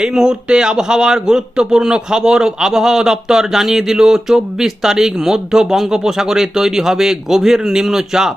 এই মুহূর্তে আবহাওয়ার গুরুত্বপূর্ণ খবর আবহাওয়া দপ্তর জানিয়ে দিল, চব্বিশ তারিখ মধ্য বঙ্গোপসাগরে তৈরি হবে গভীর নিম্নচাপ।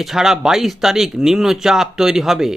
এছাড়া বাইশ তারিখ নিম্নচাপ তৈরি হবে।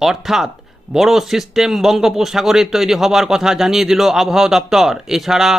অর্থাৎ বড় সিস্টেম বঙ্গোপসাগরে তৈরি হবার কথা জানিয়ে দিল আবহাওয়া দপ্তর। এছাড়া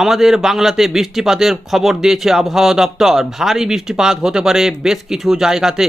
আমাদের বাংলাতে বৃষ্টিপাতের খবর দিয়েছে আবহাওয়া দপ্তর। ভারী বৃষ্টিপাত হতে পারে বেশ কিছু জায়গাতে।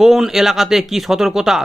কোন এলাকাতে কি সতর্কতা,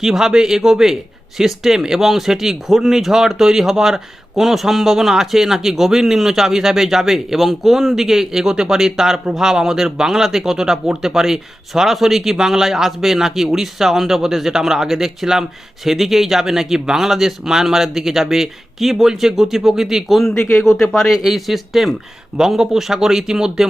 কীভাবে এগোবে সিস্টেম এবং সেটি ঘূর্ণিঝড় তৈরি হবার কোনো সম্ভাবনা আছে নাকি গভীর নিম্নচাপ হিসাবে যাবে এবং কোন দিকে এগোতে পারে তার প্রভাব আমাদের বাংলাতে কতটা পড়তে পারে? সরাসরি কি বাংলায় আসবে নাকি উড়িষ্যা, অন্ধ্রপ্রদেশ যেটা আমরা আগে দেখছিলাম, সেদিকেই যাবে নাকি বাংলাদেশ, মায়ানমারের দিকে যাবে? কি বলছে গতি প্রকৃতি কোন দিকে এগোতে পারে এই সিস্টেম? বঙ্গোপসাগরে ইতিমধ্যে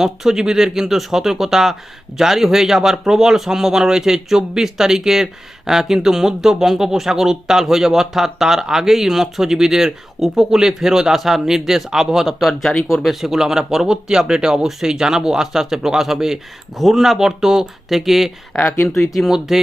মৎস্যজীবীদের কিন্তু সতর্কতা জারি হয়ে যাবার প্রবল সম্ভাবনা রয়েছে। চব্বিশ তারিখের কিন্তু মধ্য বঙ্গোপসাগর উত্তাল হয়ে যাবে। অর্থাৎ তার আগেই মৎস্যজীবীদের উপকূলে ফেরত আসার নির্দেশ আবহাওয়া দপ্তর জারি করবে, সেগুলো আমরা পরবর্তী আপডেটে অবশ্যই জানাব। আস্তে আস্তে প্রকাশ হবে ঘূর্ণাবর্ত থেকে কিন্তু ইতিমধ্যে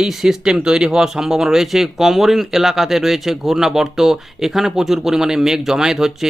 এই সিস্টেম তৈরি হওয়ার সম্ভাবনা রয়েছে। কমরিন এলাকাতে রয়েছে ঘূর্ণাবর্ত। এখানে প্রচুর পরিমাণে মেঘ জমায়েত হচ্ছে।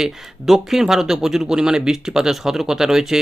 দক্ষিণ ভারতে প্রচুর পরিমাণে বৃষ্টিপাতের সতর্কতা রয়েছে।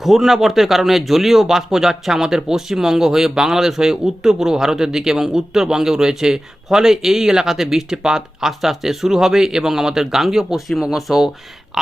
ঘূর্ণাবর্তের কারণে জলীয় বাষ্প যাচ্ছে আমাদের পশ্চিমবঙ্গ হয়ে বাংলাদেশ হয়ে উত্তর পূর্ব ভারতের দিকে এবং উত্তরবঙ্গেও রয়েছে। ফলে এই এলাকাতে বৃষ্টিপাত আস্তে আস্তে শুরু হবে এবং আমাদের গাঙ্গীয় পশ্চিমবঙ্গ সহ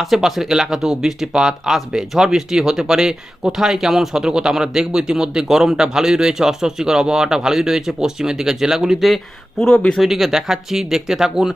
আশেপাশের এলাকাতেও বৃষ্টিপাত আসবে। ঝড় বৃষ্টি হতে পারে। কোথায় কেমন সতর্কতা আমরা দেখব ইতিমধ্যে। গরমটা ভালোই রয়েছে, অস্বস্তিকর আবহাওয়াটা ভালোই রয়েছে পশ্চিমের দিকে জেলাগুলিতে। পুরো বিষয়টিকে দেখাচ্ছি, দেখতে থাকুন।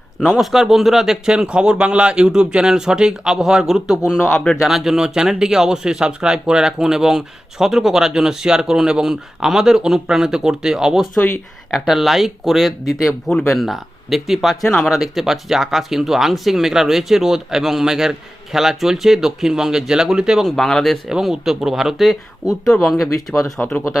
নমস্কার বন্ধুরা, দেখছেন খবর বাংলা ইউটিউব চ্যানেল সঠিক আবহাওয়ার গুরুত্বপূর্ণ আপডেট জানার জন্য। চ্যানেলটিকে অবশ্যই সাবস্ক্রাইব করে রাখুন এবং সতর্ক করার জন্য শেয়ার করুন এবং আমাদের অনুপ্রাণিত করতে অবশ্যই একটা লাইক করে দিতে ভুলবেন না। দেখতেই পাচ্ছেন, আমরা দেখতে পাচ্ছি যে আকাশ কিন্তু আংশিক মেঘলা রয়েছে, রোদ এবং মেঘের খেলা চলছে দক্ষিণবঙ্গের জেলাগুলিতে এবং বাংলাদেশ এবং উত্তর পূর্ব ভারতে। উত্তরবঙ্গে বৃষ্টিপাতের সতর্কতা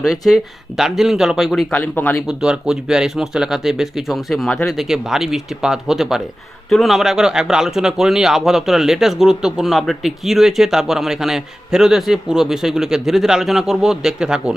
রয়েছে। দার্জিলিং, জলপাইগুড়ি, কালিম্পং, আলিপুরদুয়ার, কোচবিহার এই সমস্ত এলাকাতে বেশ কিছু অংশে মাঝারি থেকে ভারী বৃষ্টিপাত হতে পারে। চলুন আমরা একবার একবার আলোচনা করে নিই আবহাওয়া দপ্তরের লেটেস্ট গুরুত্বপূর্ণ আপডেটটি কী রয়েছে, তারপর আমরা এখানে ফেরত এসে পুরো বিষয়গুলিকে ধীরে ধীরে আলোচনা করব। দেখতে থাকুন।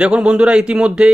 দেখুন বন্ধুরা, ইতিমধ্যে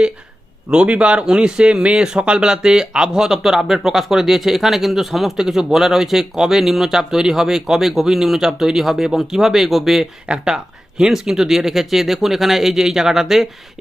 রবিবার উনিশে মে সকালবেলাতে আবহাওয়া দপ্তর আপডেট প্রকাশ করে দিয়েছে। এখানে কিন্তু সমস্ত কিছু বলা রয়েছে, কবে নিম্নচাপ তৈরি হবে, কবে গভীর নিম্নচাপ তৈরি হবে এবং কীভাবে এগোবে একটা হিন্টস কিন্তু দিয়ে রেখেছে। দেখুন এখানে এই যে, এই জায়গাটাতে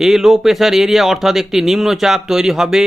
এই লো প্রেশার এরিয়া অর্থাৎ একটি নিম্নচাপ তৈরি হবে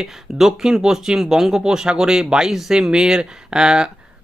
দক্ষিণ পশ্চিম বঙ্গোপসাগরে বাইশে মের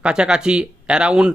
কাছাকাছি অ্যারাউন্ড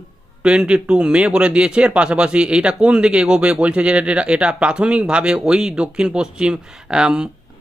টোয়েন্টি টু মে বলে দিয়েছে। এর পাশাপাশি এইটা কোন দিকে এগোবে বলছে যে, এটা প্রাথমিকভাবে ওই দক্ষিণ পশ্চিম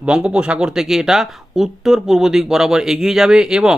বঙ্গোপসাগর থেকে এটা উত্তর পূর্ব দিক বরাবর এগিয়ে যাবে এবং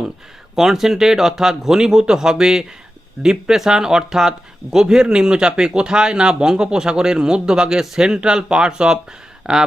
কনসেন্ট্রেট অর্থাৎ ঘনীভূত হবে ডিপ্রেশান অর্থাৎ গভীর নিম্নচাপে। কোথায়? না, বঙ্গোপসাগরের মধ্যভাগে সেন্ট্রাল পার্টস অফ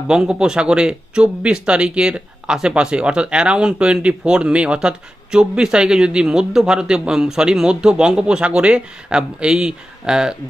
বঙ্গোপসাগরে চব্বিশ তারিখের আশেপাশে, অর্থাৎ অ্যারাউন্ড টোয়েন্টি ফোর মে, অর্থাৎ চব্বিশ তারিখে যদি মধ্য ভারতে সরি মধ্য বঙ্গোপসাগরে এই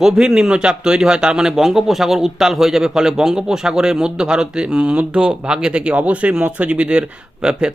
গভীর নিম্নচাপ তৈরি হয়, তার মানে বঙ্গোপসাগর উত্তাল হয়ে যাবে, ফলে বঙ্গোপসাগরের মধ্য ভারতে, মধ্য ভাগে থেকে অবশ্যই মৎস্যজীবীদের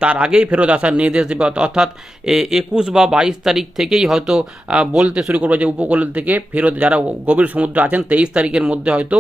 তার আগেই ফেরত আসার নির্দেশ দেবে। অর্থাৎ একুশ বা বাইশ তারিখ থেকেই হয়তো বলতে শুরু করবে যে উপকূল থেকে ফেরত যারা গভীর সমুদ্র আছেন, তেইশ তারিখের মধ্যে হয়তো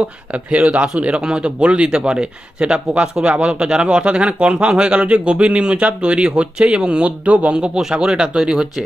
ফেরত আসুন, এরকম হয়তো বলে দিতে পারে। সেটা প্রকাশ করবে আবহাওয়া জানাবে। অর্থাৎ এখানে কনফার্ম হয়ে গেল যে গভীর নিম্নচাপ তৈরি হচ্ছেই এবং মধ্য বঙ্গোপসাগরে এটা তৈরি হচ্ছে।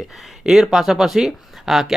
এর পাশাপাশি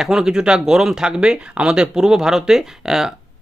এখনও কিছুটা গরম থাকবে। আমাদের পূর্ব ভারতে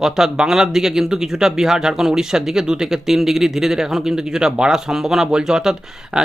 অর্থাৎ বাংলার দিকে কিন্তু কিছুটা বিহার, ঝাড়খণ্ড, উড়িষ্যার দিকে দু থেকে তিন ডিগ্রি ধীরে ধীরে এখন কিন্তু কিছুটা বাড়ার সম্ভাবনা বলছে। অর্থাৎ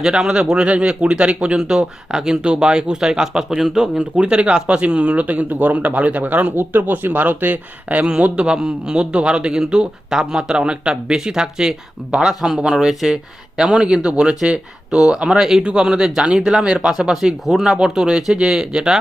যেটা আমাদের বলেছিলাম যে কুড়ি তারিখ পর্যন্ত কিন্তু বা একুশ তারিখ আশপাশ পর্যন্ত, কিন্তু কুড়ি তারিখের আশপাশই মূলত কিন্তু গরমটা ভালোই থাকবে। কারণ উত্তর, পশ্চিম ভারতে মধ্য মধ্য ভারতে কিন্তু তাপমাত্রা অনেকটা বেশি থাকছে, বাড়ার সম্ভাবনা রয়েছে এমনই কিন্তু বলেছে। তো আমরা এইটুকু আপনাদের জানিয়ে দিলাম। এর পাশাপাশি ঘূর্ণাবর্ত রয়েছে যে, যেটা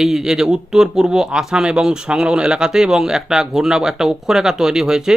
এই যে উত্তর, পূর্ব আসাম এবং সংলগ্ন এলাকাতে এবং একটা ঘূর্ণা, একটা অক্ষরেখা তৈরি হয়েছে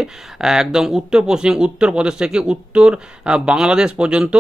একদম উত্তর, পশ্চিম উত্তরপ্রদেশ থেকে উত্তর বাংলাদেশ পর্যন্ত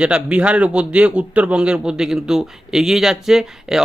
যেটা বিহারের উপর দিয়ে, উত্তরবঙ্গের উপর দিয়ে কিন্তু এগিয়ে যাচ্ছে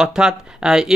অর্থাৎ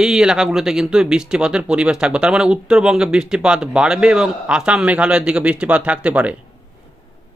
এই এলাকাগুলোতে কিন্তু বৃষ্টিপাতের পরিবেশ থাকবে। তার মানে উত্তরবঙ্গে বৃষ্টিপাত বাড়বে এবং আসাম মেঘালয়ের দিকে বৃষ্টিপাত থাকতে পারে।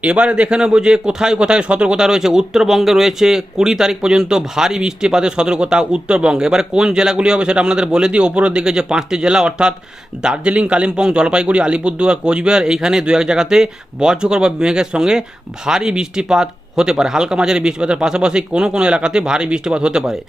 এবারে দেখে নেব যে কোথায় কোথায় সতর্কতা রয়েছে। উত্তরবঙ্গে রয়েছে কুড়ি তারিখ পর্যন্ত ভারী বৃষ্টিপাতের সতর্কতা উত্তরবঙ্গে। এবারে কোন জেলাগুলি হবে সেটা আপনাদের বলে দিই। ওপরের দিকে যে পাঁচটি জেলা, অর্থাৎ দার্জিলিং, কালিম্পং, জলপাইগুড়ি, আলিপুরদুয়ার, কোচবিহার, এইখানে দু এক জায়গাতে বজ্রকর বা মেঘের সঙ্গে ভারী বৃষ্টিপাত হতে পারে। হালকা মাঝারি বৃষ্টিপাতের পাশাপাশি কোনো কোনো এলাকাতে ভারী বৃষ্টিপাত হতে পারে।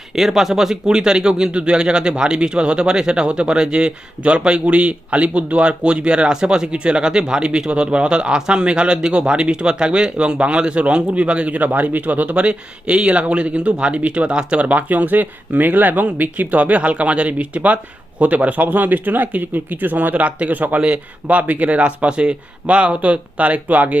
এর পাশাপাশি কুড়ি তারিখেও কিন্তু দু এক জায়গাতে ভারী বৃষ্টিপাত হতে পারে। সেটা হতে পারে যে জলপাইগুড়ি, আলিপুরদুয়ার, কোচবিহারের আশেপাশে কিছু এলাকাতে ভারী বৃষ্টিপাত হতে পারে। অর্থাৎ আসাম মেঘালয়ের দিকেও ভারী বৃষ্টিপাত থাকবে এবং বাংলাদেশের রংপুর বিভাগে কিছুটা ভারী বৃষ্টিপাত হতে পারে। এই এলাকাগুলিতে কিন্তু ভারী বৃষ্টিপাত আসতে পারে। বাকি অংশে মেঘলা এবং বিক্ষিপ্ত হবে হালকা মাঝারি বৃষ্টিপাত। হতে পারে। সবসময় বৃষ্টি নয়, কিছু কিছু সময় হয়তো রাত থেকে সকালে বা বিকেলের আশপাশে বা হয়তো তার একটু আগে,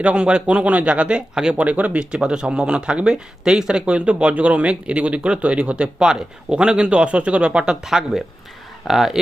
এরকম করে কোনো কোনো জায়গাতে আগে পরে করে বৃষ্টিপাতের সম্ভাবনা থাকবে। তেইশ তারিখ পর্যন্ত বজ্রগর্ভ মেঘ এদিক ওদিক করে তৈরি হতে পারে। ওখানে কিন্তু অস্বস্তিকর ব্যাপারটা থাকবে।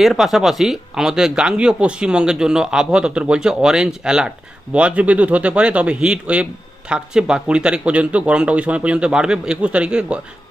এর পাশাপাশি আমাদের গাঙ্গীয় পশ্চিমবঙ্গের জন্য আবহাওয়া দপ্তর বলছে অরেঞ্জ অ্যালার্ট বজ্রবিদ্যুৎ হতে পারে, তবে হিট ওয়েভ থাকছে বা কুড়ি তারিখ পর্যন্ত, গরমটা ওই সময় পর্যন্ত বাড়বে। একুশ তারিখে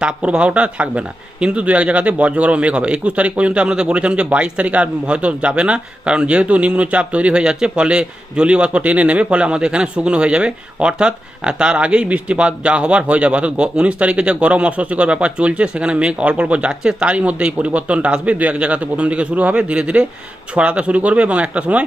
তাপপ্রবাহটা থাকবে না। কিন্তু দু এক জায়গাতে বজ্রগরম মেঘ হবে। একুশ তারিখ পর্যন্ত আমরা তো বলেছিলাম যে বাইশ তারিখ আর হয়তো যাবে না, কারণ যেহেতু নিম্নচাপ তৈরি হয়ে যাচ্ছে, ফলে জলীয় বাষ্প টেনে নেবে, ফলে আমাদের এখানে শুকনো হয়ে যাবে। অর্থাৎ তার আগেই বৃষ্টিপাত যা হবার হয়ে যাবে। অর্থাৎ উনিশ তারিখে যে গরম অস্বস্তিকর ব্যাপার চলছে, সেখানে মেঘ অল্প অল্প যাচ্ছে, তারই মধ্যে এই পরিবর্তনটা আসবে। দু এক জায়গাতে প্রথম দিকে শুরু হবে, ধীরে ধীরে ছড়াতে শুরু করবে এবং একটা সময়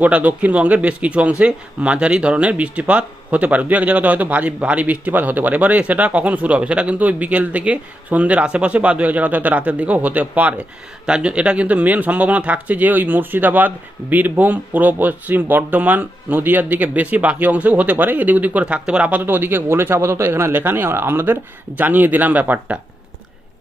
গোটা দক্ষিণবঙ্গের বেশ কিছু অংশে মাঝারি ধরনের বৃষ্টিপাত হতে পারে। দু এক জায়গাতে হয়তো ভারী ভারী বৃষ্টিপাত হতে পারে। এবারে সেটা কখন শুরু হবে? সেটা কিন্তু বিকেল থেকে সন্ধ্যের আশেপাশে বা দু এক জায়গাতে হয়তো রাতের দিকেও হতে পারে। তার জন্য এটা কিন্তু মেন সম্ভাবনা থাকছে যে ওই মুর্শিদাবাদ, বীরভূম, পূর্ব পশ্চিম, বর্ধমান, নদীয়ার দিকে বেশি বাকি অংশেও হতে পারে, এদিক ওদিক করে থাকতে পারে। আপাতত ওদিকে বলেছে আপাতত, এখানে লেখা নেই আমাদের জানিয়ে দিলাম ব্যাপারটা।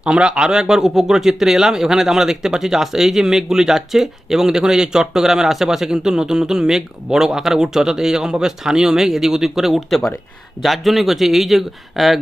আমরা আরও একবার উপগ্রহ চিত্রে এলাম। এখানে আমরা দেখতে পাচ্ছি যে এই যে মেঘগুলি যাচ্ছে এবং দেখুন এই যে চট্টগ্রামের আশেপাশে কিন্তু নতুন নতুন মেঘ বড় আকারে উঠছে, অর্থাৎ এইরকমভাবে স্থানীয় মেঘ এদিক ওদিক করে উঠতে পারে। যার জন্যই করছে এই যে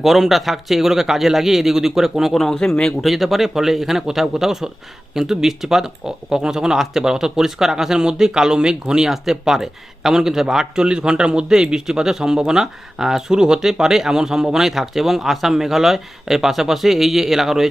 গরমটা থাকছে এগুলোকে কাজে লাগিয়ে এদিক ওদিক করে কোনো কোনো অংশে মেঘ উঠে যেতে পারে, ফলে এখানে কোথাও কোথাও কিন্তু বৃষ্টিপাত কখনো কখনো আসতে পারে, অর্থাৎ পরিষ্কার আকাশের মধ্যেই কালো মেঘ ঘনিয়ে আসতে পারে। এমন কিন্তু আটচল্লিশ ঘণ্টার মধ্যে এই বৃষ্টিপাতের সম্ভাবনা শুরু হতে পারে, এমন সম্ভাবনাই থাকছে এবং আসাম মেঘালয় এর পাশাপাশি এই যে এলাকা রয়েছে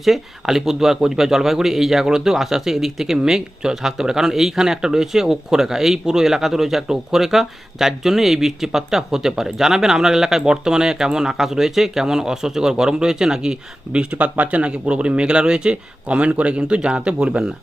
আলিপুরদুয়ার, কোচবিহার, জলপাইগুড়ি, এই জায়গাগুলোতেও আস্তে আস্তে এদিক থেকে মেঘ থাকতে পারে। কারণ এইখানে একটা রয়েছে অক্ষরেখা। এই পুরো এলাকাতে রয়েছে একটা অক্ষরেখা, যার জন্য এই বৃষ্টিপাতটা হতে পারে। জানাবেন আপনার এলাকায় বর্তমানে কেমন আকাশ রয়েছে, কেমন অস্বস্তিকর গরম রয়েছে, নাকি বৃষ্টিপাত পাচ্ছেন নাকি পুরোপুরি মেঘলা রয়েছে কমেন্ট করে কিন্তু জানাতে ভুলবেন না।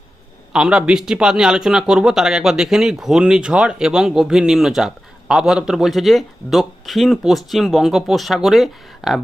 আমরা বৃষ্টিপাত নিয়ে আলোচনা করব, তার আগে একবার দেখে নিই ঘূর্ণিঝড় এবং গভীর নিম্নচাপ। আবহাওয়া দপ্তর বলছে যে দক্ষিণ পশ্চিম বঙ্গোপসাগরে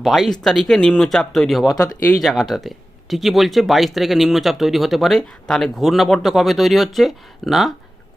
বাইশ তারিখে নিম্নচাপ তৈরি হবে, অর্থাৎ এই জায়গাটাতে। ঠিকই বলছে, বাইশ তারিখে নিম্নচাপ তৈরি হতে পারে। তাহলে ঘূর্ণাবর্ত কবে তৈরি হচ্ছে? না,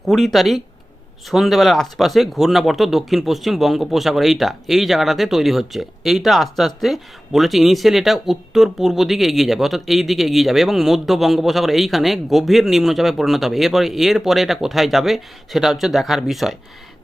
কুড়ি তারিখ সন্ধেবেলার আশপাশে ঘূর্ণাবর্ত দক্ষিণ, পশ্চিম বঙ্গোপসাগর, এইটা, এই জায়গাটাতে তৈরি হচ্ছে। এইটা আস্তে আস্তে বলেছে ইনিশিয়াল এটা উত্তর পূর্ব দিকে এগিয়ে যাবে, অর্থাৎ এই দিকে এগিয়ে যাবে এবং মধ্য বঙ্গোপসাগর এইখানে গভীর নিম্নচাপে পরিণত হবে। এরপরে এরপরে এটা কোথায় যাবে সেটা হচ্ছে দেখার বিষয়।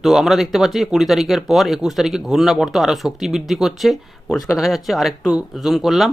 তো আমরা দেখতে পাচ্ছি, কুড়ি তারিখের পর একুশ তারিখে ঘূর্ণাবর্ত আরও শক্তি বৃদ্ধি করছে। পরিষ্কার দেখা যাচ্ছে আর একটু জুম করলাম।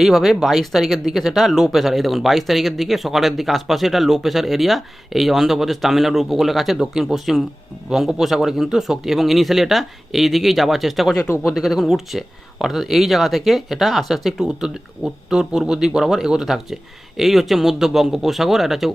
এইভাবে বাইশ তারিখের দিকে সেটা লো প্রেশার এই দেখুন, বাইশ তারিখের দিকে সকালের দিকে আশপাশে এটা লো প্রেশার এরিয়া এই অন্ধ্রপ্রদেশ তামিলনাড়ুর উপকূলের কাছে, দক্ষিণ, পশ্চিম বঙ্গোপসাগরে কিন্তু শক্তি, এবং ইনিশিয়ালি এটা এই দিকেই যাওয়ার চেষ্টা করছে, একটু উপর দিকে দেখুন উঠছে, অর্থাৎ এই জায়গা থেকে এটা আস্তে আস্তে একটু উত্তর উত্তর পূর্ব দিক বরাবর এগোতে থাকছে, এই হচ্ছে মধ্য বঙ্গোপসাগর, এটা হচ্ছে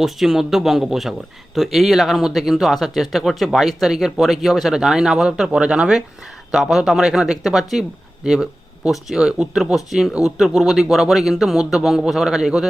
পশ্চিম মধ্য বঙ্গোপসাগর, তো এই এলাকার মধ্যে কিন্তু আসার চেষ্টা করছে, বাইশ তারিখের পরে কী হবে সেটা জানাই না আবহাওয়া পরে জানাবে, তো আপাতত আমরা এখানে দেখতে পাচ্ছি যে পশ্চিম উত্তর পশ্চিম, উত্তর পূর্ব দিক বরাবরই কিন্তু মধ্য বঙ্গোপসাগরের কাছে এগোতে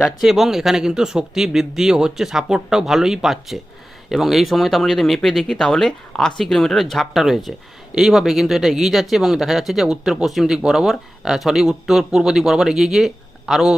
যাচ্ছে এবং এখানে কিন্তু শক্তি বৃদ্ধিও হচ্ছে, সাপোর্টটাও ভালোই পাচ্ছে। এবং এই সময়তে আমরা যদি মেপে দেখি, তাহলে আশি কিলোমিটারের ঝাপটা রয়েছে। এইভাবে কিন্তু এটা এগিয়ে যাচ্ছে এবং দেখা যাচ্ছে যে উত্তর পশ্চিম দিক বরাবর সরি উত্তর পূর্ব দিক বরাবর এগিয়ে গিয়ে আরও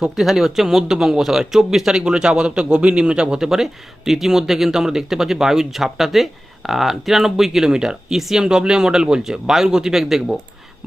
শক্তিশালী হচ্ছে মধ্য বঙ্গোপসাগর। চব্বিশ তারিখ বলেছে আবহাওয়া গভীর নিম্নচাপ হতে পারে। তো ইতিমধ্যে কিন্তু আমরা দেখতে পাচ্ছি বায়ুর ঝাপটাতে তিরানব্বই কিলোমিটার। ইসিএম ডব্লিউ মডেল বলছে, বায়ুর গতিবেগ দেখব।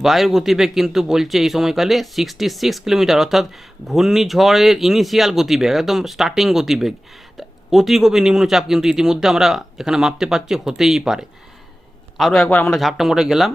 বায়ুর গতিবেগ কিন্তু বলছে এই সময়কালে সিক্সটি সিক্স কিলোমিটার, অর্থাৎ ঘূর্ণিঝড়ের ইনিশিয়াল গতিবেগ, একদম স্টার্টিং গতিবেগ। তা অতি গভীর নিম্নচাপ কিন্তু ইতিমধ্যে আমরা এখানে মাপতে পারছি, হতেই পারে। আরও একবার আমরা ঝাপটা মোড়ে গেলাম।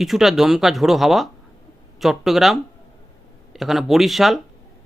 কিছুটা দমকা ঝোড়ো হাওয়া, চট্টগ্রাম, এখানে বরিশাল,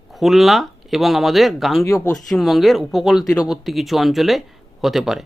খুলনা এবং আমাদের গাঙ্গীয় পশ্চিমবঙ্গের উপকূল তীরবর্তী কিছু অঞ্চলে হতে পারে।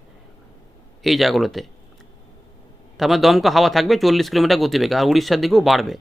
এই জায়গাগুলোতে। তার মানে দমকা হাওয়া থাকবে, চল্লিশ কিলোমিটার গতিবেগ, আর উড়িষ্যার দিকেও বাড়বে।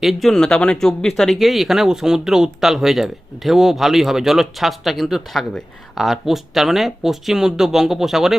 এর জন্য তার মানে চব্বিশ তারিখেই এখানে সমুদ্র উত্তাল হয়ে যাবে। ঢেউও ভালোই হবে, জলোচ্ছ্বাসটা কিন্তু থাকবে। আর তার মানে পশ্চিম মধ্য বঙ্গোপসাগরে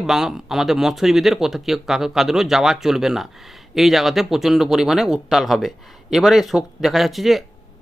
আমাদের মৎস্যজীবীদের কাকে- কাদেরও যাওয়া চলবে না। এই জায়গাতে প্রচণ্ড পরিমাণে উত্তাল হবে। এবারে শোক, দেখা যাচ্ছে যে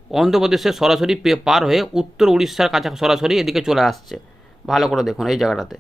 অন্ধ্রপ্রদেশের সরাসরি পার হয়ে উত্তর উড়িষ্যার কাছা সরাসরি এদিকে চলে আসছে। ভালো করে দেখুন এই জায়গাটাতে।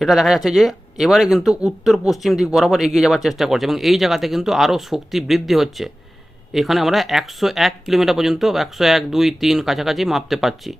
এটা দেখা যাচ্ছে যে এবারে কিন্তু উত্তর পশ্চিম দিক বরাবর এগিয়ে যাওয়ার চেষ্টা করছে এবং এই জায়গাতে কিন্তু আরও শক্তি বৃদ্ধি হচ্ছে। এখানে আমরা একশো এক কিলোমিটার পর্যন্ত একশো এক, দুই, তিন কাছাকাছি মাপতে পারছি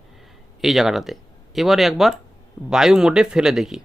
এই জায়গাটাতে। এবারে একবার বায়ু মোডে ফেলে দেখি।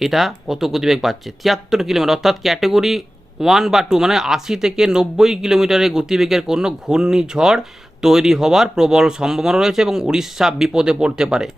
এটা কত গতিবেগ পাচ্ছে? তিয়াত্তর কিলোমিটার, অর্থাৎ ক্যাটেগরি ওয়ান বা টু মানে আশি থেকে নব্বই কিলোমিটারের গতিবেগের কোনো ঘূর্ণিঝড় তৈরি হওয়ার প্রবল সম্ভাবনা রয়েছে এবং উড়িষ্যা বিপদে পড়তে পারে।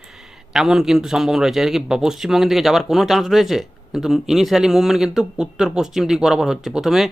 এমন কিন্তু সম্ভাবনা রয়েছে এর কি পশ্চিমবঙ্গের দিকে যাওয়ার কোনো চান্স রয়েছে? কিন্তু ইনিশিয়ালি মুভমেন্ট কিন্তু উত্তর পশ্চিম দিক বরাবর হচ্ছে। প্রথমে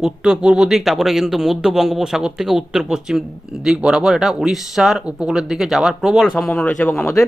উত্তর পূর্ব দিক, তারপরে কিন্তু মধ্য বঙ্গোপসাগর থেকে উত্তর পশ্চিম দিক বরাবর এটা উড়িষ্যার উপকূলের দিকে যাওয়ার প্রবল সম্ভাবনা রয়েছে এবং আমাদের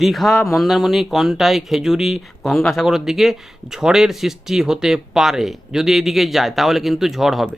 দীঘা, মন্দারমণি, কন্টাই, খেজুরি, গঙ্গাসাগরের দিকে ঝড়ের সৃষ্টি হতে পারে। যদি এই দিকে যায়, তাহলে কিন্তু ঝড় হবে।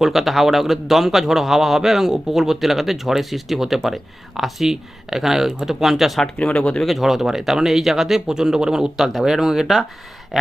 কলকাতা হাওড়া ওগুলো দমকা ঝড় হাওয়া হবে এবং উপকূলবর্তী এলাকাতে ঝড়ের সৃষ্টি হতে পারে। আশি, এখানে হয়তো পঞ্চাশ, ষাট কিলোমিটার গতিবেগে ঝড় হতে পারে। তার মানে এই জায়গাতে প্রচণ্ড পরিমাণ উত্তাল থাকবে এবং এটা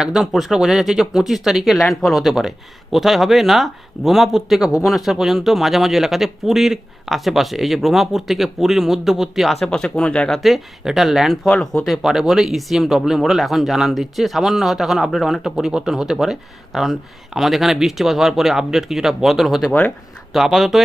একদম পরিষ্কার বোঝা যাচ্ছে যে পঁচিশ তারিখে ল্যান্ডফল হতে পারে। কোথায় হবে না? ব্রহ্মাপুর থেকে ভুবনেশ্বর পর্যন্ত মাঝামাঝি এলাকাতে পুরীর আশেপাশে। এই যে ব্রহ্মাপুর থেকে পুরীর মধ্যবর্তী আশেপাশে কোনো জায়গাতে এটা ল্যান্ডফল হতে পারে বলে ইসিএম ডব্লিউ মডেল এখন জানান দিচ্ছে। সামান্য হয়তো এখন আপডেট অনেকটা পরিবর্তন হতে পারে। কারণ আমাদের এখানে বৃষ্টিপাত হওয়ার পরে আপডেট কিছুটা বদল হতে পারে। তো আপাতত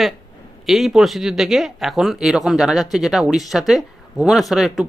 এই পরিস্থিতি থেকে এখন এই রকম জানা যাচ্ছে যেটা উড়িষ্যাতে ভুবনেশ্বরের একটু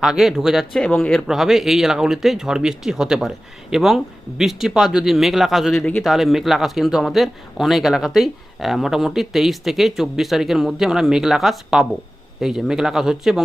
আগে ঢুকে যাচ্ছে এবং এর প্রভাবে এই এলাকাগুলিতে ঝড় বৃষ্টি হতে পারে। এবং বৃষ্টিপাত যদি, মেঘলা আকাশ যদি দেখি, তাহলে মেঘলা আকাশ কিন্তু আমাদের অনেক এলাকাতেই মোটামুটি তেইশ থেকে চব্বিশ তারিখের মধ্যে আমরা মেঘলা আকাশ পাবো। এই যে মেঘলা আকাশ হচ্ছে এবং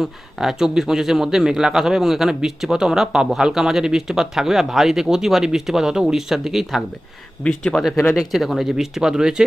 চব্বিশ পঁচিশের মধ্যে মেঘলা আকাশ হবে এবং এখানে বৃষ্টিপাতও আমরা পাবো। হালকা মাঝারি বৃষ্টিপাত থাকবে আর ভারী থেকে অতি ভারী বৃষ্টিপাত হয়তো উড়িষ্যার দিকেই থাকবে। বৃষ্টিপাতে ফেলে দেখছি, দেখুন এই যে বৃষ্টিপাত রয়েছে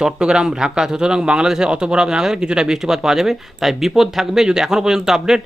চট্টগ্রাম, ঢাকা, সুতরাং বাংলাদেশে অত বড় কিছুটা বৃষ্টিপাত পাওয়া যাবে। তাই বিপদ থাকবে, যদি এখনও পর্যন্ত আপডেট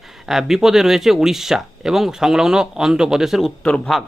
বিপদে রয়েছে উড়িষ্যা। এবং সংলগ্ন অন্ধ্রপ্রদেশের উত্তর ভাগ।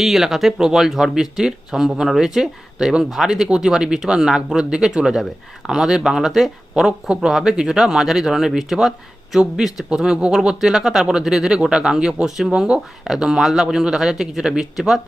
এই এলাকাতে প্রবল ঝড় বৃষ্টির সম্ভাবনা রয়েছে, তো এবং ভারী থেকে অতি ভারী বৃষ্টিপাত নাগপুরের দিকে চলে যাবে। আমাদের বাংলাতে পরোক্ষ প্রভাবে কিছুটা মাঝারি ধরনের বৃষ্টিপাত চব্বিশ প্রথমে উপকূলবর্তী এলাকা, তারপরে ধীরে ধীরে গোটা গাঙ্গীয় পশ্চিমবঙ্গ, একদম মালদা পর্যন্ত দেখা যাচ্ছে কিছুটা বৃষ্টিপাত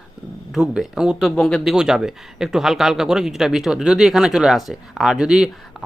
ঢুকবে এবং উত্তরবঙ্গের দিকেও যাবে। একটু হালকা হালকা করে কিছুটা বৃষ্টিপাত যদি এখানে চলে আসে। আর যদি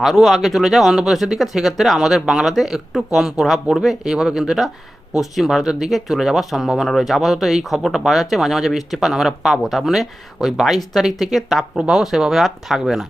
আরও আগে চলে যায় অন্ধ্রপ্রদেশের দিকে, সেক্ষেত্রে আমাদের বাংলাতে একটু কম প্রভাব পড়বে। এইভাবে কিন্তু এটা পশ্চিম ভারতের দিকে চলে যাওয়ার সম্ভাবনা রয়েছে। আপাতত এই খবরটা পাওয়া যাচ্ছে, মাঝে মাঝে বৃষ্টিপাত আমরা পাবো। তার মানে ওই বাইশ তারিখ থেকে তাপপ্রবাহ সেভাবে আর থাকবে না।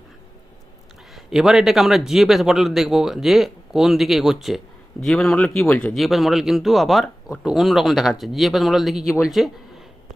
এবার এটাকে আমরা জিএফএস মডেল দেখব যে কোন দিকে এগোচ্ছে। জিএফএস মডেল কী বলছে? জিএফএস মডেল কিন্তু আবার একটু অন্যরকম দেখাচ্ছে। জিএফএস মডেল দেখি কী বলছে?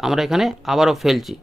আমরা এখানে আবারও ফেলছি।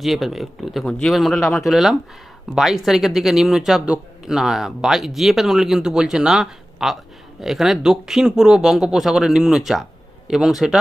জিএফএস, একটু দেখুন, জিএফএস মডেলটা আমরা চলে এলাম। বাইশ তারিখের দিকে নিম্নচাপ না, বাই, জিএফএস মডেল কিন্তু বলছে না এখানে দক্ষিণ পূর্ব বঙ্গোপসাগরের নিম্নচাপ এবং সেটা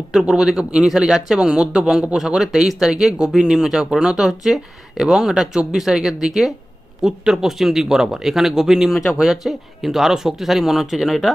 উত্তর পূর্ব দিকে ইনিশিয়ালি যাচ্ছে এবং মধ্য বঙ্গোপসাগরে তেইশ তারিখে গভীর নিম্নচাপে পরিণত হচ্ছে এবং এটা চব্বিশ তারিখের দিকে উত্তর পশ্চিম দিক বরাবর। এখানে গভীর নিম্নচাপ হয়ে যাচ্ছে, কিন্তু আরও শক্তিশালী মনে হচ্ছে যেন এটা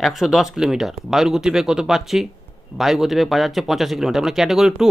একশো দশ কিলোমিটার। বায়ুর গতিবেগ কত পাচ্ছি? বায়ুর গতিবেগ পাওয়া যাচ্ছে পঁচাশি কিলোমিটার। মানে ক্যাটেগরি টু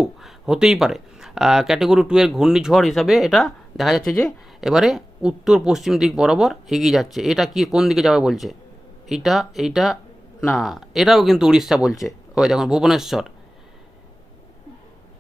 হতেই পারে। ক্যাটেগরি টু এর ঘূর্ণিঝড় হিসাবে এটা দেখা যাচ্ছে যে এবারে উত্তর পশ্চিম দিক বরাবর এগিয়ে যাচ্ছে। এটা কি কোন দিকে যাবে বলছে? এটা, এইটা, না, এটাও কিন্তু উড়িষ্যা বলছে। ওই দেখুন, ভুবনেশ্বর।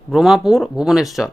ব্রহ্মাপুর, ভুবনেশ্বর।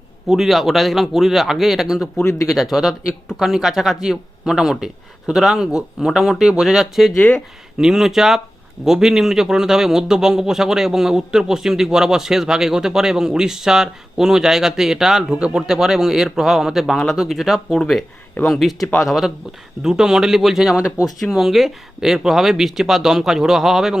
পুরীর, ওটা দেখলাম পুরীর আগে, এটা কিন্তু পুরীর দিকে যাচ্ছে। অর্থাৎ একটুখানি কাছাকাছি মোটামুটি। সুতরাং মোটামুটি বোঝা যাচ্ছে যে নিম্নচাপ গভীর নিম্নচাপ পরিণত হবে মধ্য বঙ্গোপসাগরে এবং উত্তর পশ্চিম দিক বরাবর শেষ ভাগে এগোতে পারে এবং উড়িষ্যার কোনো জায়গাতে এটা ঢুকে পড়তে পারে এবং এর প্রভাব আমাদের বাংলাতেও কিছুটা পড়বে এবং বৃষ্টিপাত হবে। অর্থাৎ দুটো মডেলই বলছে যে আমাদের পশ্চিমবঙ্গে এর প্রভাবে বৃষ্টিপাত, দমকা, ঝোড়ো হাওয়া হবে এবং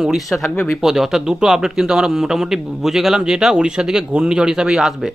উড়িষ্যা থাকবে বিপদে। অর্থাৎ দুটো আপডেট কিন্তু আমরা মোটামুটি বুঝে গেলাম যে এটা উড়িষ্যার দিকে ঘূর্ণিঝড় হিসাবেই আসবে।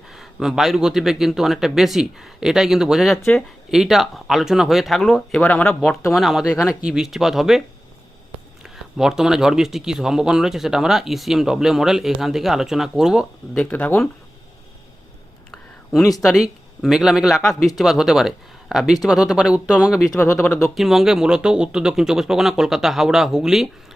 বায়ুর গতিবেগ কিন্তু অনেকটা বেশি, এটাই কিন্তু বোঝা যাচ্ছে। এইটা আলোচনা হয়ে থাকল। এবার আমরা বর্তমানে আমাদের এখানে কি বৃষ্টিপাত হবে বর্তমানে ঝড় বৃষ্টি কী সম্ভাবনা রয়েছে সেটা আমরা ইসিএম ডব্লিউ মডেল এখান থেকে আলোচনা করব। দেখতে থাকুন। উনিশ তারিখ, মেঘলা মেঘলা আকাশ, বৃষ্টিপাত হতে পারে। বৃষ্টিপাত হতে পারে উত্তরবঙ্গে, বৃষ্টিপাত হতে পারে দক্ষিণবঙ্গে, মূলত উত্তর, দক্ষিণ, চব্বিশ পরগনা, কলকাতা, হাওড়া, হুগলি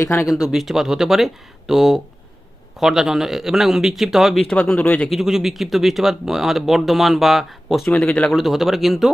এইখানে কিন্তু বৃষ্টিপাত হতে পারে। তো খড়দা চন্দ্র মানে বিক্ষিপ্তভাবে বৃষ্টিপাত কিন্তু রয়েছে। কিছু কিছু বিক্ষিপ্ত বৃষ্টিপাত, আমাদের বর্ধমান বা পশ্চিমের দিকে জেলাগুলিতে হতে পারে। কিন্তু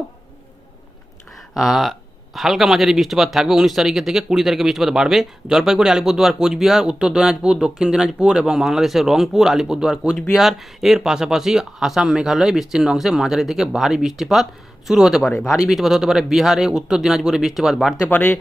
হালকা মাঝারি বৃষ্টিপাত থাকবে। উনিশ তারিখের থেকে কুড়ি তারিখে বৃষ্টিপাত বাড়বে। জলপাইগুড়ি, আলিপুরদুয়ার, কোচবিহার, উত্তর দিনাজপুর, দক্ষিণ দিনাজপুর এবং বাংলাদেশের রংপুর, আলিপুরদুয়ার, কোচবিহার এর পাশাপাশি আসাম, মেঘালয় বিস্তীর্ণ অংশে মাঝারি থেকে ভারী বৃষ্টিপাত শুরু হতে পারে। ভারী বৃষ্টিপাত হতে পারে বিহারে, উত্তর দিনাজপুরে বৃষ্টিপাত বাড়তে পারে।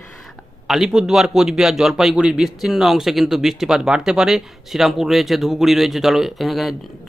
আলিপুরদুয়ার, কোচবিহার, জলপাইগুড়ির বিস্তীর্ণ অংশে কিন্তু বৃষ্টিপাত বাড়তে পারে। শ্রীরামপুর রয়েছে, ধূপগুড়ি রয়েছে, জল,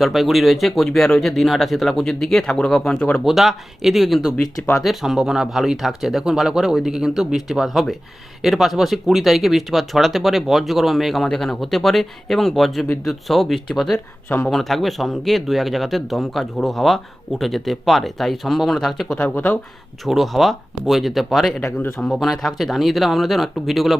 জলপাইগুড়ি রয়েছে, কোচবিহার রয়েছে, দিনহাটা, শীতলাকুচির দিকে, ঠাকুরগাঁও, পঞ্চগড়, বোদা, এদিকে কিন্তু বৃষ্টিপাতের সম্ভাবনা ভালোই থাকছে। দেখুন ভালো করে ওইদিকে কিন্তু বৃষ্টিপাত হবে। এর পাশাপাশি কুড়ি তারিখে বৃষ্টিপাত ছড়াতে পারে, বজ্রগর্ভ মেঘ আমাদের এখানে হতে পারে এবং বজ্র বিদ্যুৎ সহ বৃষ্টিপাতের সম্ভাবনা থাকবে। সঙ্গে দু এক জায়গাতে দমকা ঝোড়ো হাওয়া উঠে যেতে পারে। তাই সম্ভাবনা থাকছে, কোথাও কোথাও ঝোড়ো হাওয়া বয়ে যেতে পারে। এটা কিন্তু সম্ভাবনায় থাকছে। জানিয়ে দিলাম আপনাদের একটু ভিডিওগুলো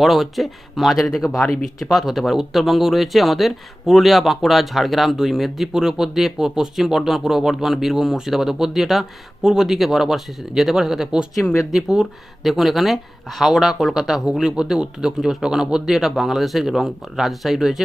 বড় হচ্ছে, মাঝারি থেকে ভারী বৃষ্টিপাত হতে পারে। উত্তরবঙ্গ রয়েছে আমাদের পুরুলিয়া, বাঁকুড়া, ঝাড়গ্রাম, দুই মেদিনীপুরের উপর দিয়ে পশ্চিম বর্ধমান, পূর্ব বর্ধমান, বীরভূম মুর্শিদাবাদ উপর দিয়ে এটা পূর্ব দিকে বরাবর যেতে পারে। সেক্ষেত্রে পশ্চিম মেদিনীপুর, দেখুন এখানে হাওড়া, কলকাতা, হুগলির উপর দিয়ে, উত্তর দক্ষিণ চব্বিশ পরগনা উপর দিয়ে এটা বাংলাদেশের রং রাজশাহী রয়েছে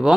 এবং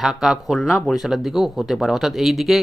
ঢাকা, খুলনা, বরিশালের দিকেও হতে পারে। অর্থাৎ এই দিকে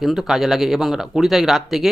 কিন্তু কাজে লাগে এবং কুড়ি তারিখ রাত থেকে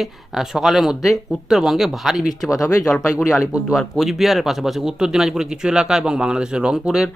সকালের মধ্যে উত্তরবঙ্গে ভারী বৃষ্টিপাত হবে। জলপাইগুড়ি, আলিপুরদুয়ার, কোচবিহারের পাশাপাশি উত্তর দিনাজপুরের কিছু এলাকা এবং বাংলাদেশের রংপুরের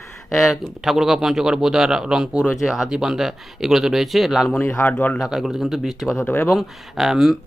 ঠাকুরগাঁও, পঞ্চগড় বোদা রংপুর রয়েছে, হাতিবান্ধা এগুলোতে রয়েছে, লালমনিরহাট জল ঢাকা এগুলোতে কিন্তু বৃষ্টিপাত হতে পারে এবং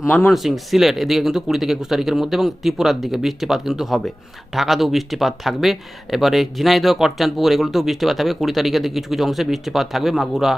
মনমোহন সিলেট এদিকে কিন্তু কুড়ি থেকে একুশ তারিখের মধ্যে এবং ত্রিপুরার দিকে বৃষ্টিপাত কিন্তু হবে। ঢাকাতেও বৃষ্টিপাত থাকবে। এবারে ঝিনাইদহ করচাঁদপুর এগুলোতেও বৃষ্টিপাত থাকবে। কুড়ি তারিখের কিছু কিছু অংশে বৃষ্টিপাত থাকবে মাগুরা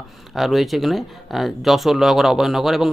রয়েছে এখানে যশোর লগড়া অভয়নগর এবং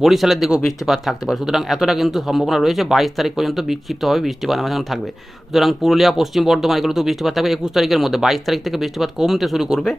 বরিশালের দিকেও বৃষ্টিপাত থাকতে পারে। সুতরাং এতটা কিন্তু সম্ভাবনা রয়েছে, বাইশ তারিখ পর্যন্ত বিক্ষিপ্তভাবে বৃষ্টিপাত আমাদের থাকবে। সুতরাং পুরুলিয়া, পশ্চিম বর্ধমান এগুলোতেও বৃষ্টিপাত থাকবে। একুশ তারিখের মধ্যে বাইশ তারিখ থেকে বৃষ্টিপাত কমতে শুরু করবে।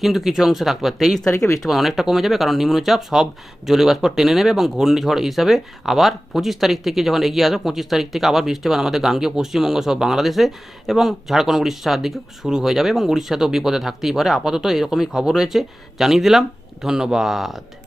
কিন্তু কিছু অংশে থাকতে পারে। তেইশ তারিখে বৃষ্টিপাত অনেকটা কমে যাবে, কারণ নিম্নচাপ সব জলীয়বাষ্প টেনে নেবে এবং ঘূর্ণিঝড় হিসাবে আবার পঁচিশ তারিখ থেকে যখন এগিয়ে আসবে, পঁচিশ তারিখ থেকে আবার বৃষ্টিপাত আমাদের গাঙ্গেয়, পশ্চিমবঙ্গ সহ বাংলাদেশে এবং ঝাড়খণ্ড, উড়িষ্যার দিকে শুরু হয়ে যাবে এবং উড়িষ্যাতেও বিপদে থাকতেই পারে। আপাতত এরকমই খবর রয়েছে, জানিয়ে দিলাম। ধন্যবাদ।